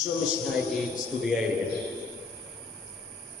ഈശോമിശിഹായ്ക്ക് സ്തുതിയായിരിക്കട്ടെ.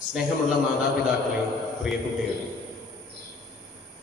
സ്നേഹമുള്ള മാതാപിതാക്കളെ പ്രിയ കുട്ടികളെ.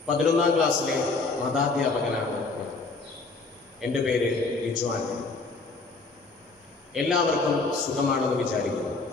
പതിനൊന്നാം ക്ലാസ്സിലെ മതാധ്യാപകനാണ് എന്റെ പേര് ആന്റണി എല്ലാവർക്കും സുഖമാണെന്ന് വിചാരിക്കുന്നു.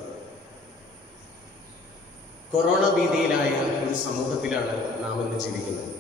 കൊറോണ ഭീതിയിലായ ഒരു സമൂഹത്തിലാണ് നാം ഇന്ന് ജീവിക്കുന്നത്.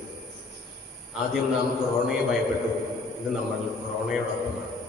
ആദ്യം നാം കൊറോണയെ ഭയപ്പെട്ടു. ഇന്ന് നമ്മൾ കൊറോണയോടൊപ്പമാണ്.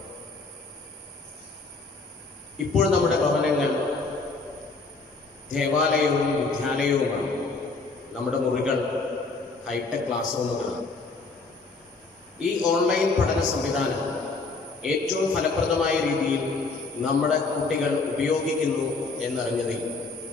ഇപ്പോൾ നമ്മുടെ ഭവനങ്ങൾ ദേവാലയവും വിദ്യാലയവുമാണ്. നമ്മുടെ മുറികൾ ഹൈടെക് ക്ലാസ് റൂമുകളാണ് ഈ ഓൺലൈൻ പഠന സംവിധാനം ഏറ്റവും ഫലപ്രദമായ രീതിയിൽ നമ്മുടെ കുട്ടികൾ ഉപയോഗിക്കുന്നു എന്നറിഞ്ഞതിൽ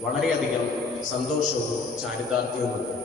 വളരെയധികം സന്തോഷവും ചാരിതാർത്ഥ്യവുമുണ്ട്.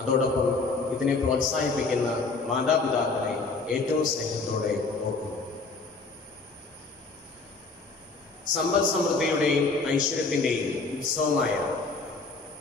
അതോടൊപ്പം ഇതിനെ പ്രോത്സാഹിപ്പിക്കുന്ന മാതാപിതാക്കളെ ഏറ്റവും സ്നേഹത്തോടെ ഓർക്കുന്നു. സമ്പൽ സമൃദ്ധിയുടെയും ഐശ്വര്യത്തിന്റെയും ഉത്സവമായ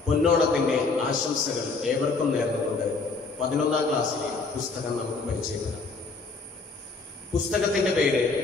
പൊന്നോണത്തിന്റെ ആശംസകൾ ഏവർക്കും നേർന്നുകൊണ്ട് പതിനൊന്നാം ക്ലാസ്സിലെ പുസ്തകം നമുക്ക് പരിചയപ്പെടാം. പുസ്തകത്തിന്റെ പേര്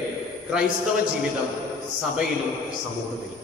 ക്രൈസ്തവ ജീവിതം സഭയിലും സമൂഹത്തിലും.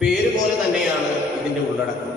പേര് പോലെ തന്നെയാണ് ഇതിന്റെ ഉള്ളടക്കം.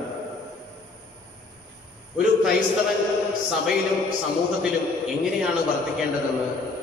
ഒരു ക്രൈസ്തവൻ സഭയിലും സമൂഹത്തിലും എങ്ങനെയാണ് വർത്തിക്കേണ്ടതെന്ന്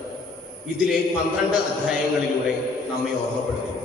ഇതിലെ പന്ത്രണ്ട് അധ്യായങ്ങളിലൂടെ നമ്മെ ഓർമ്മപ്പെടുത്തുന്നു.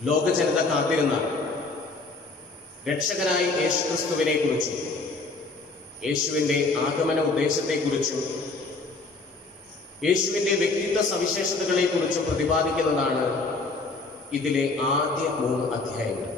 ലോകചരിത കാത്തിരുന്ന രക്ഷകനായ യേശുക്രിസ്തുവിനെ കുറിച്ചും യേശുവിന്റെ ആഗമന ഉദ്ദേശത്തെക്കുറിച്ചും യേശുവിന്റെ വ്യക്തിത്വ സവിശേഷതകളെ കുറിച്ചും പ്രതിപാദിക്കുന്നതാണ് ഇതിലെ ആദ്യ മൂന്ന് അധ്യായങ്ങൾ.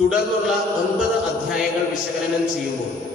തുടർന്നുള്ള ഒൻപത് അധ്യായങ്ങൾ വിശകലനം ചെയ്യുമ്പോൾ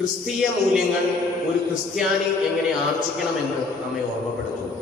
ക്രിസ്തീയ മൂല്യങ്ങൾ ഒരു ക്രിസ്ത്യാനി എങ്ങനെ ആർജിക്കണമെന്ന് നമ്മെ ഓർമ്മപ്പെടുത്തുന്നു.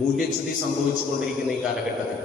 മൂല്യച്യുതി സംഭവിച്ചുകൊണ്ടിരിക്കുന്ന ഈ കാലഘട്ടത്തിൽ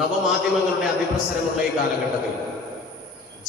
നവമാധ്യമങ്ങളുടെ അതിപ്രസരമുള്ള ഈ കാലഘട്ടത്തിൽ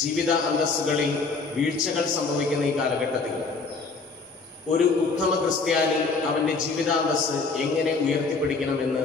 ജീവിത അന്തസ്സുകളിൽ വീഴ്ചകൾ സംഭവിക്കുന്ന ഈ കാലഘട്ടത്തിൽ ഒരു ഉത്തമ ക്രിസ്ത്യാനി അവന്റെ ജീവിതാന്തസ് എങ്ങനെ ഉയർത്തിപ്പിടിക്കണമെന്ന്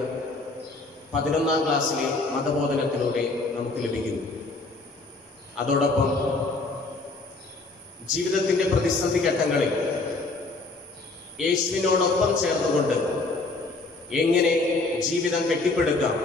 പതിനൊന്നാം ക്ലാസ്സിലെ മതബോധനത്തിലൂടെ നമുക്ക് ലഭിക്കുന്നു. അതോടൊപ്പം ജീവിതത്തിന്റെ പ്രതിസന്ധി ഘട്ടങ്ങളിൽ യേശുവിനോടൊപ്പം ചേർന്നുകൊണ്ട് എങ്ങനെ ജീവിതം കെട്ടിപ്പടുക്കാം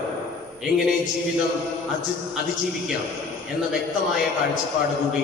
എങ്ങനെ ജീവിതം അതി അതിജീവിക്കാം എന്ന വ്യക്തമായ കാഴ്ചപ്പാട് കൂടി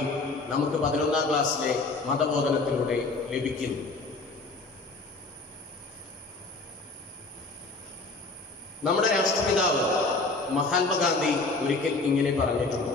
നമുക്ക് പതിനൊന്നാം ക്ലാസ്സിലെ മതബോധനത്തിലൂടെ ലഭിക്കുന്നു. നമ്മുടെ രാഷ്ട്രപിതാവ് മഹാത്മാഗാന്ധി ഒരിക്കൽ ഇങ്ങനെ പറഞ്ഞിട്ടുണ്ട്.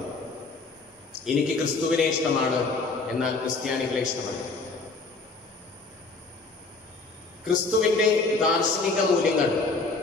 എനിക്ക് ക്രിസ്തുവിനെ ഇഷ്ടമാണ് എന്നാൽ ക്രിസ്ത്യാനികളെ ഇഷ്ടമല്ല. ക്രിസ്തുവിന്റെ ദാർശനിക മൂല്യങ്ങൾ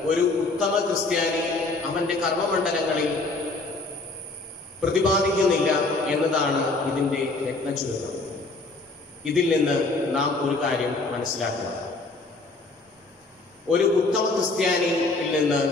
ഒരു ഉത്തമ ക്രിസ്ത്യാനി അവന്റെ കർമ്മമണ്ഡലങ്ങളിൽ പ്രതിപാദിക്കുന്നില്ല എന്നതാണ് ഇതിന്റെ രത്നചുരുക്കം. ഇതിൽ നിന്ന് നാം ഒരു കാര്യം മനസ്സിലാക്കണം. ഒരു ഉത്തമ ക്രിസ്ത്യാനിയിൽ നിന്ന്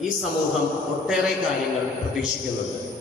ഈ സമൂഹം ഒട്ടേറെ കാര്യങ്ങൾ പ്രതീക്ഷിക്കുന്നുണ്ട്.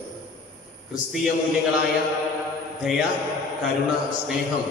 ക്രിസ്തീയ മൂല്യങ്ങളായ ദയ കരുണ സ്നേഹം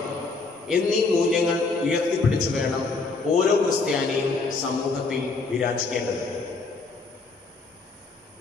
എന്നീ മൂല്യങ്ങൾ ഉയർത്തിപ്പിടിച്ചു വേണം ഓരോ ക്രിസ്ത്യാനിയും സമൂഹത്തിൽ വിരാജിക്കേണ്ടത്.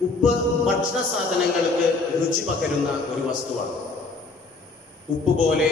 ഉപ്പ് ഭക്ഷണ സാധനങ്ങൾക്ക് രുചി പകരുന്ന ഒരു വസ്തുവാണ്. ഉപ്പ് പോലെ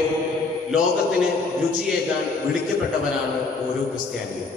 ലോകത്തിന് രുചിയേകാൻ വിളിക്കപ്പെട്ടവരാണ് ഓരോ ക്രിസ്ത്യാനിയും.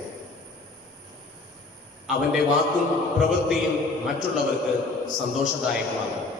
അവന്റെ വാക്കും പ്രവൃത്തിയും മറ്റുള്ളവർക്ക് സന്തോഷദായകമാണ്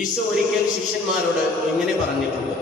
ഈശോ ഒരിക്കൽ ശിഷ്യന്മാരോട് ഇങ്ങനെ പറഞ്ഞിട്ടുണ്ട്.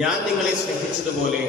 ഞാൻ നിങ്ങളെ സ്നേഹിച്ചതുപോലെ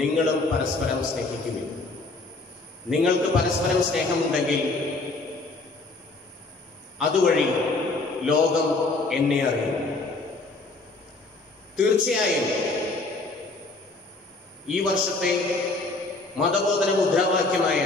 നിങ്ങളും പരസ്പരം സ്നേഹിക്കുന്നു നിങ്ങൾക്ക് പരസ്പരം സ്നേഹമുണ്ടെങ്കിൽ അതുവഴി ലോകം എന്നെ അറിയും. തീർച്ചയായും ഈ വർഷത്തെ മതബോധന മുദ്രാവാക്യമായ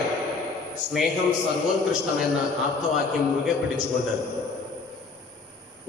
സ്നേഹം സർവോത്കൃഷ്ടമെന്ന ആപ്തവാക്യം മുറുകെ പിടിച്ചുകൊണ്ട്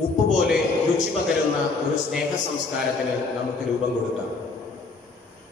ഉപ്പ് പോലെ രുചി പകരുന്ന ഒരു സ്നേഹ സംസ്കാരത്തിന് നമുക്ക് രൂപം കൊടുക്കാം.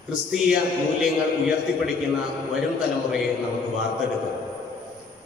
ക്രിസ്തീയ മൂല്യങ്ങൾ ഉയർത്തിപ്പിടിക്കുന്ന വരും തലമുറയെ നമുക്ക് വാർത്തെടുക്കാം.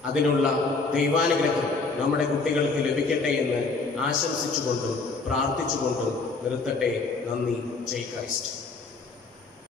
അതിനുള്ള ദൈവാനുഗ്രഹം നമ്മുടെ കുട്ടികൾക്ക് ലഭിക്കട്ടെ എന്ന് ആശംസിച്ചുകൊണ്ടും പ്രാർത്ഥിച്ചുകൊണ്ടും നിർത്തട്ടെ. നന്ദി. ജയ് ക്രൈസ്റ്റ്.